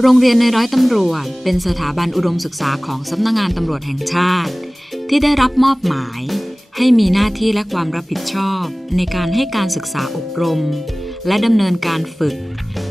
โรงเรียนในร้อยตำรวจ เป็นสถาบันอุดมศึกษาของสำนักงานตำรวจแห่งชาติ ที่ได้รับมอบหมาย ให้มีหน้าที่และความรับผิดชอบ ในการให้การศึกษาอบรม และดำเนินการฝึก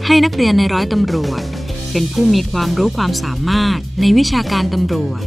ให้นักเรียนในร้อยตำรวจ เป็นผู้มีความรู้ความสามารถในวิชาการตำรวจ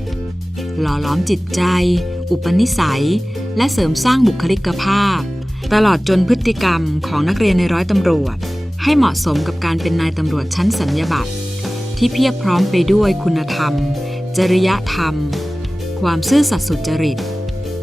หล่อหลอมจิตใจ อุปนิสัย และเสริมสร้างบุคลิกภาพ ตลอดจนพฤติกรรมของนักเรียนในร้อยตำรวจ ให้เหมาะสมกับการเป็นนายตำรวจชั้นสัญญบัตร ที่เพียบพร้อมไปด้วยคุณธรรม จริยธรรม ความซื่อสัตย์สุจริต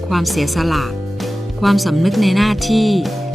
ความเสียสละ ความสำนึกในหน้าที่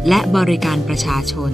และบริการประชาชน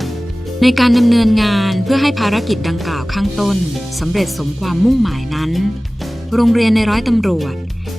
ในการดำเนินงานเพื่อให้ภารกิจดังกล่าวข้างต้นสำเร็จสมความมุ่งหมายนั้น โรงเรียนในร้อยตำรวจ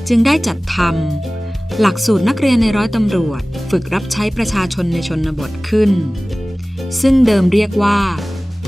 จึงได้จัดทำหลักสูตรนักเรียนในร้อยตำรวจ ฝึกรับใช้ประชาชนในชนบทขึ้น ซึ่งเดิมเรียกว่า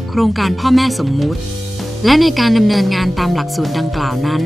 โครงการพ่อแม่สมมุติ และในการดำเนินงานตามหลักสูตรดังกล่าวนั้น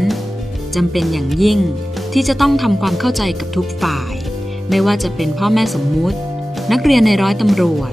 จำเป็นอย่างยิ่งที่จะต้องทำความเข้าใจกับทุกฝ่าย ไม่ว่าจะเป็นพ่อแม่สมมุติ นักเรียนในร้อยตำรวจ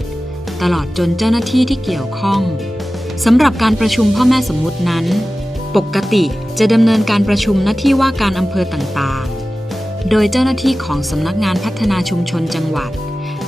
ตลอดจนเจ้าหน้าที่ที่เกี่ยวข้องสำหรับการประชุมพ่อแม่สมมุตินั้น ปกติจะดำเนินการประชุมหน้าที่ว่าการอำเภอต่างๆ โดยเจ้าหน้าที่ของสำนักงานพัฒนาชุมชนจังหวัด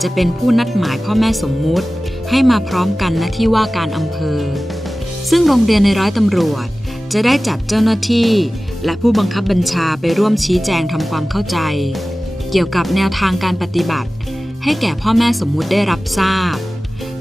จะเป็นผู้นัดหมายพ่อแม่สมมุติ ให้มาพร้อมกันหน้าที่ว่าการอำเภอ ซึ่งโรงเรียนในร้อยตำรวจ จะได้จัดเจ้าหน้าที่ และผู้บังคับบัญชาไปร่วมชี้แจงทำความเข้าใจ เกี่ยวกับแนวทางการปฏิบัติ ให้แก่พ่อแม่สมมุติได้รับทราบ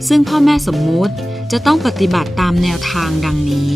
ซึ่งพ่อแม่สมมุติจะต้องปฏิบัติตามแนวทางดังนี้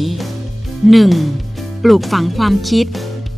1. ปลูกฝังความคิด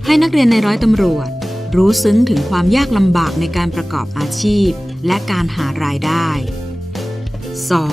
ให้นักเรียนในร้อยตำรวจ รู้ซึ้งถึงความยากลำบากในการประกอบอาชีพ และการหารายได้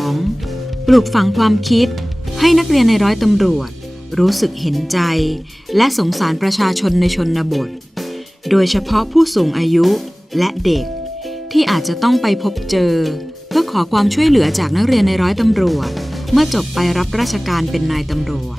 2. ปลูกฝังความคิด ให้นักเรียนในร้อยตำรวจ รู้สึกเห็นใจ และสงสารประชาชนในชนบท โดยเฉพาะผู้สูงอายุและเด็ก ที่อาจจะต้องไปพบเจอ เพื่อขอความช่วยเหลือจากนักเรียนในร้อยตำรวจ เมื่อจบไปรับราชการเป็นนายตำรวจ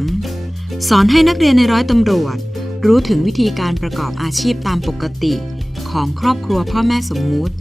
3. สอนให้นักเรียนในร้อยตำรวจ รู้ถึงวิธีการประกอบอาชีพตามปกติ ของครอบครัวพ่อแม่สมมุติ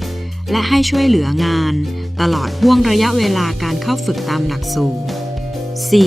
และให้ช่วยเหลืองาน ตลอดห่วงระยะเวลาการเข้าฝึกตามหลักสูตร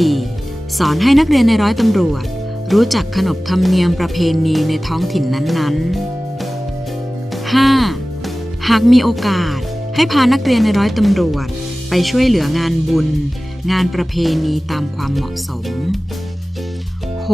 4. สอนให้นักเรียนในร้อยตำรวจ รู้จักขนบธรรมเนียมประเพณีในท้องถิ่นนั้นๆ 5. หากมีโอกาสให้พานักเรียนในร้อยตำรวจ ไปช่วยเหลืองานบุญ งานประเพณีตามความเหมาะสม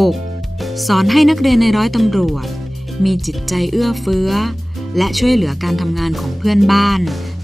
6. สอนให้นักเรียนในร้อยตำรวจ มีจิตใจเอื้อเฟื้อ และช่วยเหลือการทำงานของเพื่อนบ้าน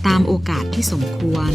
ตามโอกาสที่สมควร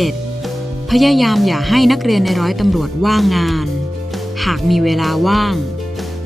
7. พยายามอย่าให้นักเรียนในร้อยตำรวจว่างงาน หากมีเวลาว่าง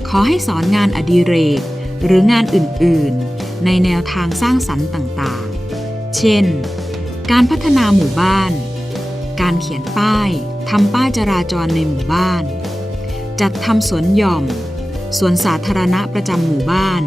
ขอให้สอนงานอดิเรก หรืองานอื่น ๆ ในแนวทางสร้างสรรค์ต่างๆ เช่น การพัฒนาหมู่บ้าน การเขียนป้ายทำป้ายจราจรในหมู่บ้าน จัดทำสวนหย่อม สวนสาธารณะประจำหมู่บ้าน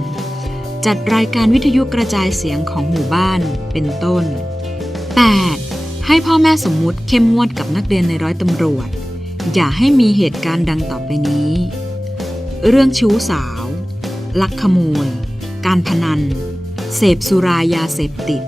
จัดรายการวิทยุกระจายเสียงของหมู่บ้านเป็นต้น 8. ให้พ่อแม่สมมุติเข้มงวดกับนักเรียนในร้อยตำรวจ อย่าให้มีเหตุการณ์ดังต่อไปนี้ เรื่องชู้สาว ลักขโมย การพนัน เสพสุรายาเสพติด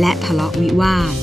และทะเลาะวิวาท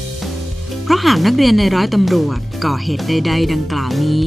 เพราะหากนักเรียนในร้อยตำรวจก่อเหตุใด ๆ ดังกล่าวนี้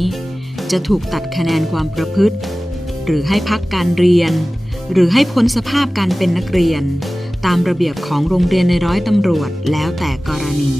จะถูกตัดคะแนนความประพฤติ หรือให้พักการเรียน หรือให้พ้นสภาพการเป็นนักเรียน ตามระเบียบของโรงเรียนในร้อยตำรวจแล้วแต่กรณี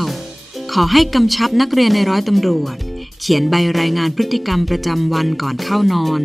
9. ขอให้กำชับนักเรียนในร้อยตำรวจ เขียนใบรายงานพฤติกรรมประจำวันก่อนเข้านอน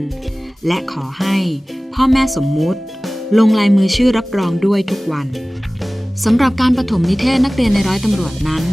และขอให้พ่อแม่สมมุติ ลงลายมือชื่อรับรองด้วยทุกวันสำหรับการปฐมนิเทศนักเรียนในร้อยตำรวจนั้น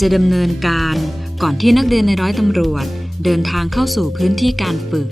จะดำเนินการก่อนที่นักเรียนในร้อยตำรวจ เดินทางเข้าสู่พื้นที่การฝึก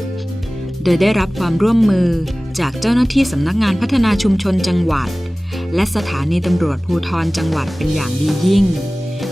โดยได้รับความร่วมมือจากเจ้าหน้าที่สำนักงานพัฒนาชุมชนจังหวัด และสถานีตำรวจภูธรจังหวัดเป็นอย่างดียิ่ง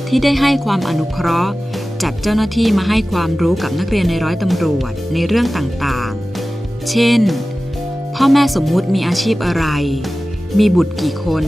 ที่ได้ให้ความอนุเคราะห์ จัดเจ้าหน้าที่มาให้ความรู้กับนักเรียนในร้อยตำรวจในเรื่องต่างๆ เช่น พ่อแม่สมมุติมีอาชีพอะไร มีบุตรกี่คน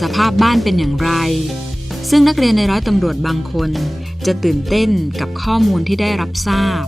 สภาพบ้านเป็นอย่างไร ซึ่งนักเรียนในร้อยตำรวจบางคน จะตื่นเต้นกับข้อมูลที่ได้รับทราบ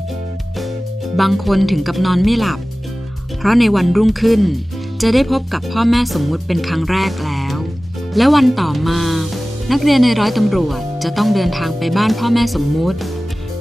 บางคนถึงกับนอนไม่หลับ เพราะในวันรุ่งขึ้นจะได้พบกับพ่อแม่สมมุติเป็นครั้งแรกแล้ว และวันต่อมา นักเรียนในร้อยตำรวจจะต้องเดินทางไปบ้านพ่อแม่สมมุติ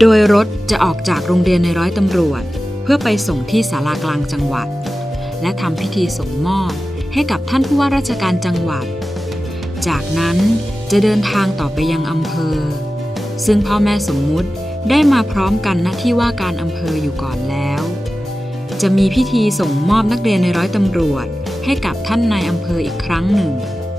โดยรถจะออกจากโรงเรียนในร้อยตำรวจ เพื่อไปส่งที่ศาลากลางจังหวัด และทำพิธีส่งมอบให้กับท่านผู้ว่าราชการจังหวัด จากนั้นจะเดินทางต่อไปยังอำเภอ ซึ่งพ่อแม่สมมุติ ได้มาพร้อมกันณที่ว่าการอำเภออยู่ก่อนแล้ว จะมีพิธีส่งมอบนักเรียนในร้อยตำรวจ ให้กับท่านนายอำเภออีกครั้งหนึ่ง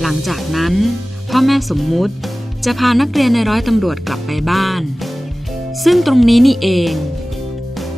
หลังจากนั้นพ่อแม่สมมุติจะพานักเรียนในร้อยตำรวจกลับไปบ้าน ซึ่งตรงนี้นี่เอง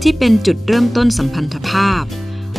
ที่เป็นจุดเริ่มต้นสัมพันธภาพ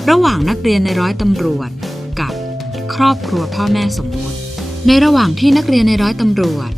ระหว่างนักเรียนในร้อยตำรวจ กับครอบครัวพ่อแม่สมมุติ ในระหว่างที่นักเรียนในร้อยตำรวจ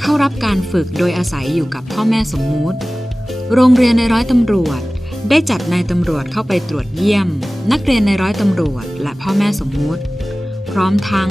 เข้ารับการฝึกโดยอาศัยอยู่กับพ่อแม่สมมุติ โรงเรียนในร้อยตำรวจ ได้จัดนายตำรวจเข้าไปตรวจเยี่ยม นักเรียนในร้อยตำรวจ และพ่อแม่สมมุติ พร้อมทั้ง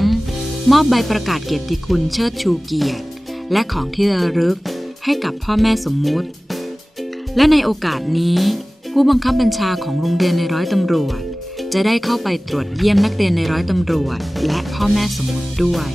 มอบใบประกาศเกียรติคุณเชิดชูเกียรติ และของที่ระลึกให้กับพ่อแม่สมมุติ และในโอกาสนี้ ผู้บังคับบัญชาของโรงเรียนในร้อยตำรวจ จะได้เข้าไปตรวจเยี่ยมนักเรียนในร้อยตำรวจ และพ่อแม่สมมุติด้วย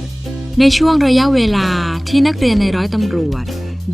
ในช่วงระยะเวลาที่นักเรียนในร้อยตำรวจ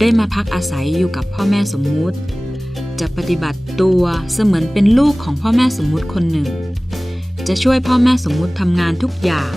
ได้มาพักอาศัยอยู่กับพ่อแม่สมมุติ จะปฏิบัติตัวเสมือนเป็นลูกของพ่อแม่สมมุติคนหนึ่ง จะช่วยพ่อแม่สมมุติทำงานทุกอย่าง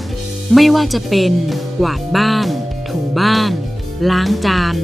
ไม่ว่าจะเป็นกวาดบ้าน ถูบ้าน ล้างจาน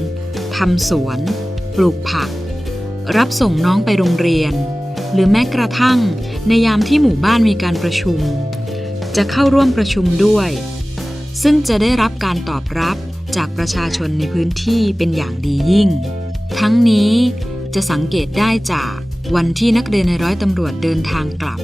ทำสวน ปลูกผัก รับส่งน้องไปโรงเรียน หรือแม้กระทั่งในยามที่หมู่บ้านมีการประชุม จะเข้าร่วมประชุมด้วย ซึ่งจะได้รับการตอบรับจากประชาชนในพื้นที่เป็นอย่างดียิ่ง ทั้งนี้จะสังเกตได้จากวันที่นักเรียนในร้อยตำรวจเดินทางกลับ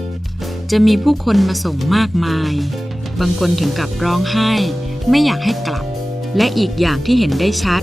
จะมีผู้คนมาส่งมากมาย บางคนถึงกับร้องไห้ ไม่อยากให้กลับ และอีกอย่างที่เห็นได้ชัด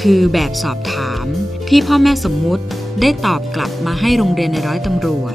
คือแบบสอบถามที่พ่อแม่สมมุติได้ตอบกลับมาให้โรงเรียนในร้อยตำรวจ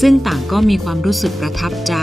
ซึ่งต่างก็มีความรู้สึกประทับใจ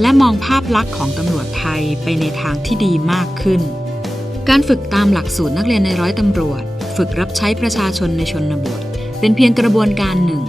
และมองภาพลักษณ์ของตำรวจไทยไปในทางที่ดีมากขึ้น การฝึกตามหลักสูตรนักเรียนในร้อยตำรวจ ฝึกรับใช้ประชาชนในชนบท เป็นเพียงกระบวนการหนึ่ง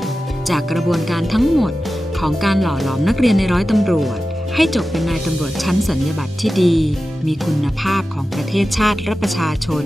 จากกระบวนการทั้งหมดของการหล่อหลอมนักเรียนในร้อยตำรวจ ให้จบเป็นนายตำรวจชั้นสัญญาบัตรที่ดี มีคุณภาพของประเทศชาติและประชาชน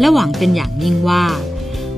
และหวังเป็นอย่างยิ่งว่า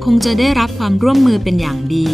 คงจะได้รับความร่วมมือเป็นอย่างดี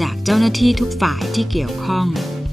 จากเจ้าหน้าที่ทุกฝ่ายที่เกี่ยวข้อง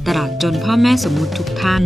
ตลอดจนพ่อแม่สมมุติทุกท่าน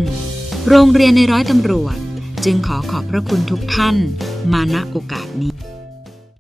โรงเรียนในร้อยตำรวจ จึงขอขอบพระคุณทุกท่าน มาณโอกาสนี้